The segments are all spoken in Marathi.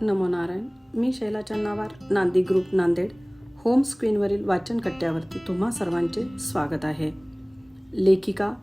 नमो नारायण मी शैला चन्नावार नांदी ग्रुप नांदेड. होम स्क्रीनवरील वाचन कट्ट्यावरती तुम्हा सर्वांचे स्वागत आहे. लेखिका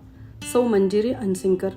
सौ मंजिरी अनसिंकर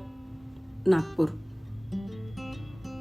नागपूर.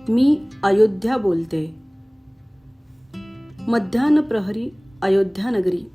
मी अयोध्या बोलते. मध्यान्ह प्रहरी अयोध्या नगरी.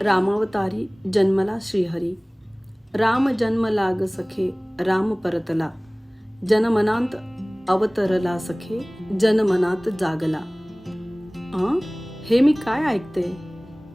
रामावतारी जन्मला श्रीहरी. राम जन्म लाग सखे राम परतला. जनमनांत अवतरला सखे जनमनात जागला. आ हे मी काय ऐकते?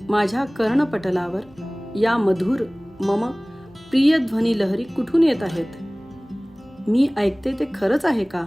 माझ्या कर्णपटलावर या मधुर मम प्रिय ध्वनी लहरी कुठून येत आहेत? मी ऐकते ते खरंच आहे का?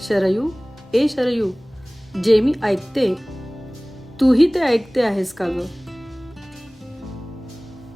शरयू ए शरयू जे मी ऐकते तूही ते ऐकते आहेस का ग?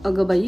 अगं बाई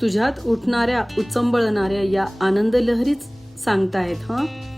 तुझ्यात उठणाऱ्या उचंबळणाऱ्या या आनंद लहरीच सांगतायत हां?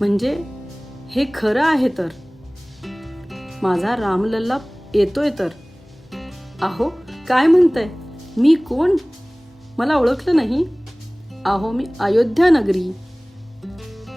म्हणजे हे खरं आहे तर. माझा रामलल्ला येतोय तर. आहो काय म्हणतंय? मी कोण? मला ओळखलं नाही. अहो मी अयोध्या नगरी.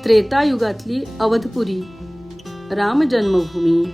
त्रेतायुगातली अवधपुरी. राम जन्मभूमी.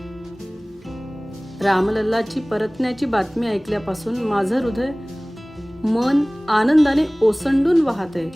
रामलल्लाची परतण्याची बातमी ऐकल्यापासून माझं हृदय मन आनंदाने ओसंडून वाहत आहे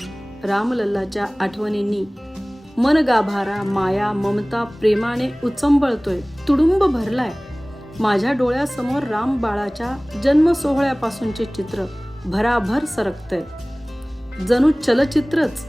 रामलल्लाच्या आठवणींनी मन गाभारा माया ममता प्रेमाने उचंबळतोय तुडुंब भरलाय. माझ्या डोळ्यासमोर राम बाळाच्या जन्म सोहळ्यापासूनचे चित्र भराभर सरकतंय. जणू चलचित्रच.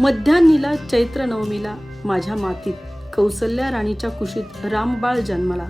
मध्यान्नीला चैत्र नवमीला माझ्या मातीत कौसल्या राणीच्या कुशीत रामबाळ जन्मला.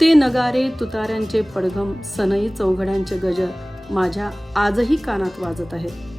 ते नगारे तुताऱ्यांचे पडघम सनई चौघड्यांचे गजर माझ्या आजही कानात वाजत आहेत.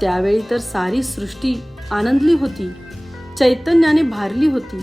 त्यावेळी तर सारी सृष्टी आनंदली होती. चैतन्याने भारली होती.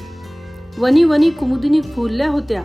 वनी वनी कुमुदिनी फुलल्या होत्या.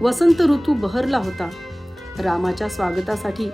वसंत ऋतू बहरला होता. रामाच्या स्वागतासाठी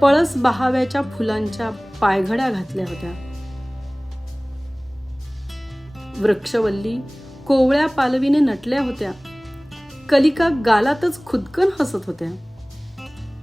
पळस बहाव्याच्या फुलांच्या पायघड्या घातल्या होत्या. वृक्षवल्ली कोवळ्या पालवीने नटल्या होत्या. कलिका गालातच खुदकन हसत होत्या.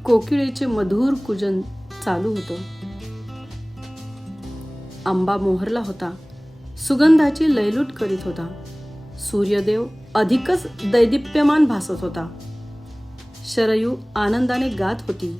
कोकिळेचे मधुर कुजन चालू होतं. आंबा मोहरला होता. सुगंधाची लयलूट करीत होता. सूर्यदेव अधिकच दैदिप्यमान भासत होता. शरयू आनंदाने गात होती.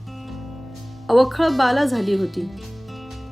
अवखळ बाला झाली होती.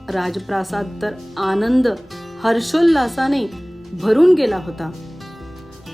राजप्रासाद तर आनंद हर्षोल्लासाने भरून गेला होता.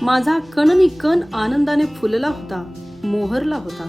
माझा कणनी कण आनंदाने फुलला होता मोहरला होता.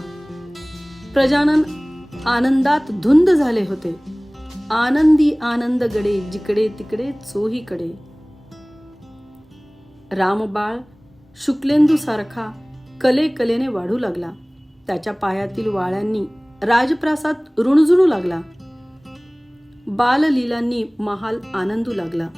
प्रजानन आनंदात धुंद झाले होते. आनंदी आनंद गडे जिकडे तिकडे चोहीकडे. रामबाळ शुक्लेंदू सारखा कले कलेने वाढू लागला. त्याच्या पायातील वाळ्यांनी राजप्रासाद रुणझुणू लागला. बाललीलांनी महाल आनंदू लागला.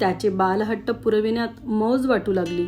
त्याचे बालहट्ट पुरविण्यात मौज वाटू लागली.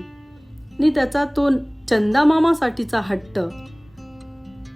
आणि त्याचा तो चंदामामासाठीचा हट्ट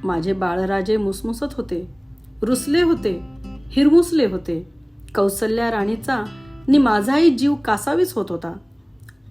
माझे बाळराजे मुसमुसत होते रुसले होते हिरमुसले होते. कौसल्या राणीचा नि माझाही जीव कासावीस होत होता.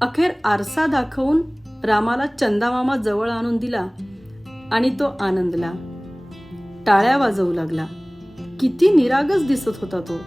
अखेर आरसा दाखवून रामाला चंदामामा जवळ आणून दिला आणि तो आनंदला. टाळ्या वाजवू लागला. किती निरागस दिसत होता तो.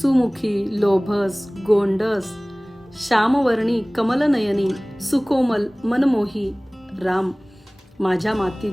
सुमुखी लोभस गोंडस श्यामवर्णी कमलनयनी सुकोमल मनमोही राम माझ्या मातीत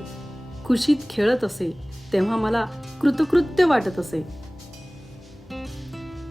खुशीत खेळत असे तेव्हा मला कृतकृत्य वाटत असे.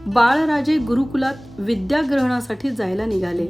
बाळराजे गुरुकुलात विद्याग्रहणासाठी जायला निघाले.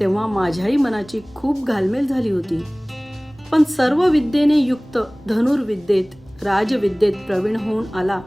तेव्हा माझ्याही मनाची खूप घालमेल झाली होती. पण सर्व विद्येने युक्त धनुर्विद्येत राजविद्येत प्रवीण होऊन आला.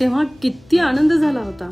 तेव्हा किती आनंद झाला होता.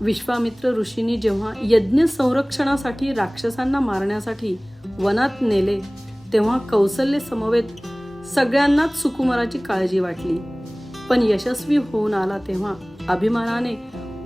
विश्वामित्र ऋषींनी जेव्हा यज्ञ संरक्षणासाठी राक्षसांना मारण्यासाठी वनात नेले तेव्हा कौसल्य समवेत सगळ्यांनाच सुकुमाराची काळजी वाटली. पण यशस्वी होऊन आला तेव्हा अभिमानाने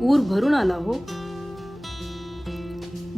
ऊर भरून आला हो.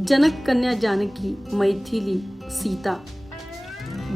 जनक कन्या जानकी मैथिली सीता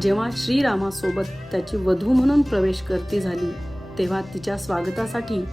जेव्हा श्रीरामासोबत त्याची वधू म्हणून प्रवेश करती झाली तेव्हा तिच्या स्वागतासाठी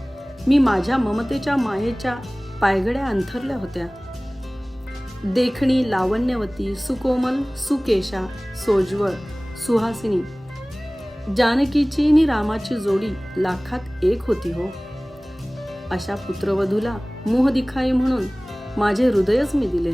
मी माझ्या ममतेच्या मायेच्या पायगड्या अंथरल्या होत्या. देखणी लावण्यवती सुकोमल सुकेशा सोज्वळ सुहासिनी. जानकीची आणि रामाची जोडी लाखात एक होती हो. अशा पुत्रवधूला मोहदिखाई म्हणून माझे हृदयच मी दिले.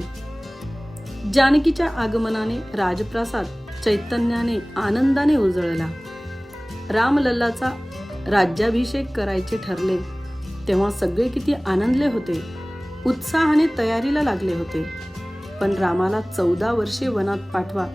जानकीच्या आगमनाने राजप्रासाद चैतन्याने आनंदाने उजळला. रामलल्लाचा राज्याभिषेक करायचे ठरले तेव्हा सगळे किती आनंदले होते. उत्साहाने तयारीला लागले होते. पण रामाला चौदा वर्षे वनात पाठवा.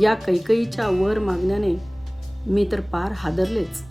या कैकईच्या वर मागण्याने मी तर पार हादरलेच.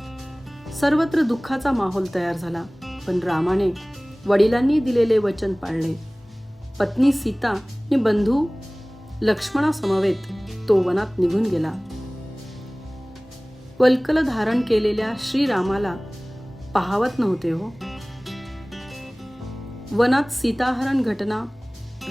सर्वत्र दुःखाचा माहोल तयार झाला पण रामाने वडिलांनी दिलेले वचन पाळले. पत्नी सीता आणि बंधू लक्ष्मणासमवेत तो वनात निघून गेला. वल्कल धारण केलेल्या श्रीरामाला पाहावत नव्हते हो. वनात सीताहरण घटना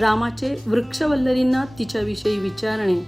रामाचे वृक्षवल्लरींना तिच्याविषयी विचारणे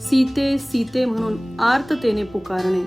सीते सीते म्हणून आर्ततेने पुकारणे.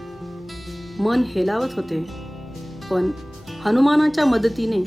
मन हेलावत होते. पण हनुमानाच्या मदतीने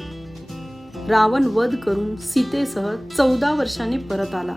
रावण वध करून सीतेसह चौदा वर्षांनी परत आला.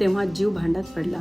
तेव्हा जीव भांड्यात पडला.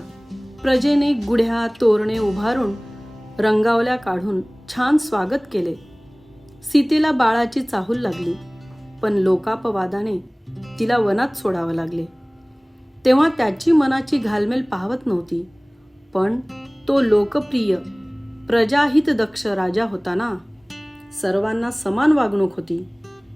प्रजेने गुढ्या तोरणे उभारून रंगावल्या काढून छान स्वागत केले. सीतेला बाळाची चाहूल लागली पण लोकापवादाने तिला वनात सोडावं लागले. तेव्हा त्याची मनाची घालमेल पाहवत नव्हती. पण तो लोकप्रिय प्रजाहित दक्ष राजा होता ना? सर्वांना समान वागणूक होती.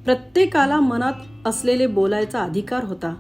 प्रत्येकाला मनात असलेले बोलायचा अधिकार होता.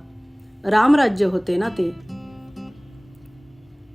रामराज्य होते ना ते?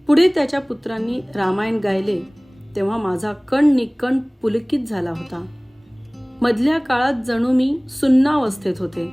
पुढे त्याच्या पुत्रांनी रामायण गायले तेव्हा माझा कण निकण पुलकित झाला होता. मधल्या काळात जणू मी सुन्नावस्थेत होते.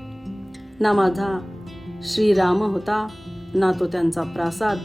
ना माझा श्रीराम होता ना तो त्यांचा प्रासाद.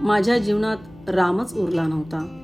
माझ्या जीवनात रामच उरला नव्हता.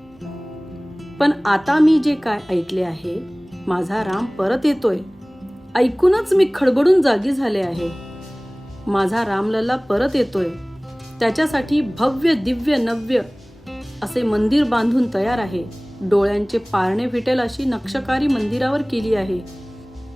पण आता मी जे काय ऐकले आहे माझा राम परत येतोय. ऐकूनच मी खडबडून जागी झाले आहे. माझा रामलला परत येतोय. त्याच्यासाठी भव्य दिव्य नव्य असे मंदिर बांधून तयार आहे. डोळ्यांचे पारणे फिटेल अशी नक्षकारी मंदिरावर केली आहे.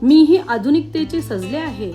मीही आधुनिकतेचे सजले आहे.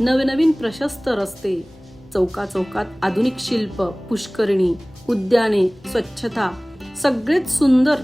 नवनवीन प्रशस्त रस्ते चौकाचौकात आधुनिक शिल्प पुष्करणी उद्याने स्वच्छता सगळेच सुंदर.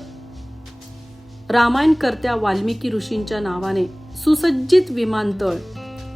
रामायणकर्त्या वाल्मिकी ऋषींच्या नावाने सुसज्जित विमानतळ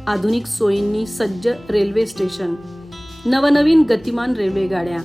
आधुनिक सोयींनी सज्ज रेल्वे स्टेशन नवनवीन गतिमान रेल्वे गाड्या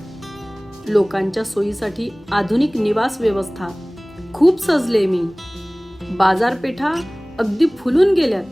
लोकांच्या सोयीसाठी आधुनिक निवास व्यवस्था. खूप सजले मी. बाजारपेठा अगदी फुलून गेल्यात.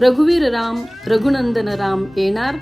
रघुवीर राम रघुनंदन राम येणार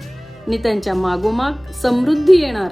आणि त्यांच्या मागोमाग समृद्धी येणार.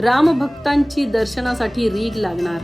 रामभक्तांची दर्शनासाठी रीग लागणार.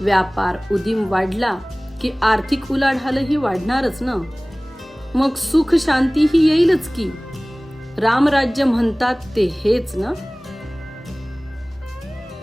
व्यापार उदीम वाढला की आर्थिक उलाढालही वाढणारच ना? मग सुख शांती ही येईलच की? रामराज्य म्हणतात ते हेच ना?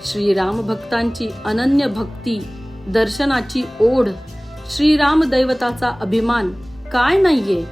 श्रीराम भक्तांची अनन्य भक्ती दर्शनाची ओढ श्रीराम दैवताचा अभिमान काय नाहीये?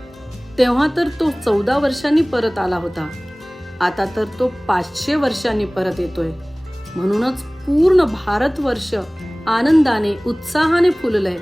तेव्हा तर तो चौदा वर्षांनी परत आला होता. आता तर तो पाचशे वर्षांनी परत येतोय. म्हणूनच पूर्ण भारतवर्ष आनंदाने उत्साहाने फुललंय.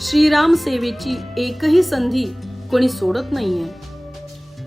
श्रीराम सेवेची एकही संधी कोणी सोडत नाहीये.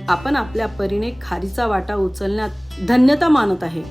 आपण आपल्या परीने खारीचा वाटा उचलण्यात धन्यता मानत आहे.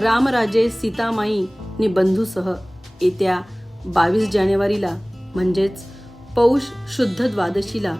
रामराजे सीतामाई नि बंधूसह येत्या बावीस जानेवारीला म्हणजेच पौष शुद्ध द्वादशीला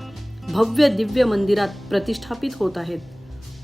भव्य दिव्य मंदिरात प्रतिष्ठापित होत आहेत.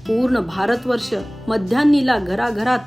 पूर्ण भारतवर्ष मध्यान्नीला घराघरात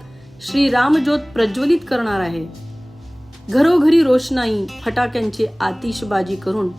श्रीरामज्योत प्रज्वलित करणार आहे. घरोघरी रोषणाई फटाक्यांची आतिषबाजी करून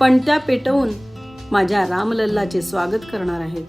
पणत्या पेटवून माझ्या रामलल्लाचे स्वागत करणार आहेत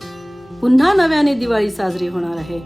पुन्हा नव्याने दिवाळी साजरी होणार आहे.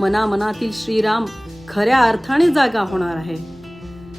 मनामनातील श्रीराम खऱ्या अर्थाने जागा होणार आहे.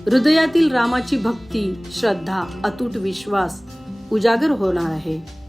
हृदयातील रामाची भक्ती श्रद्धा अतूट विश्वास उजागर होणार आहे.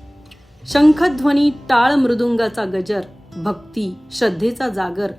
शंखध्वनी टाळ मृदुंगाचा गजर भक्ती श्रद्धेचा जागर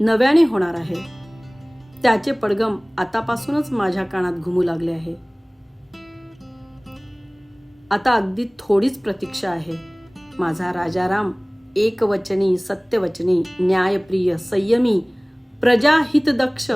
नव्याने होणार आहे. त्याचे पडगम आतापासूनच माझ्या कानात घुमू लागले आहे. आता अगदी थोडीच प्रतीक्षा आहे. माझा राजाराम एकवचनी सत्यवचनी न्यायप्रिय संयमी प्रजाहितदक्ष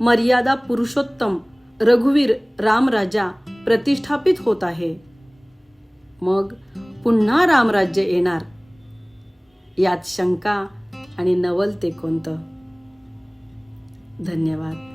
मर्यादा पुरुषोत्तम रघुवीर रामराजा प्रतिष्ठापित होत आहे. मग पुन्हा रामराज्य येणार? यात शंका आणि नवल ते कोणतं? धन्यवाद.